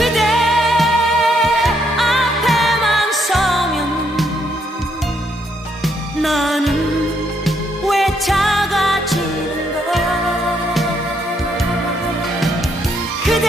그대 앞에만 서면 나는 왜 작아지는가 그대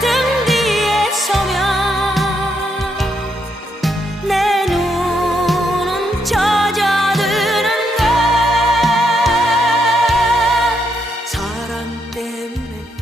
등 뒤에 서면 내 눈은 젖어드는가 사랑 때문에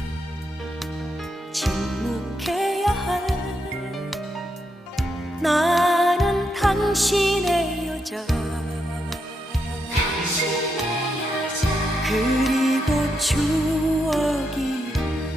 그리고 추억이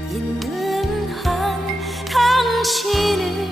있는 한 당신을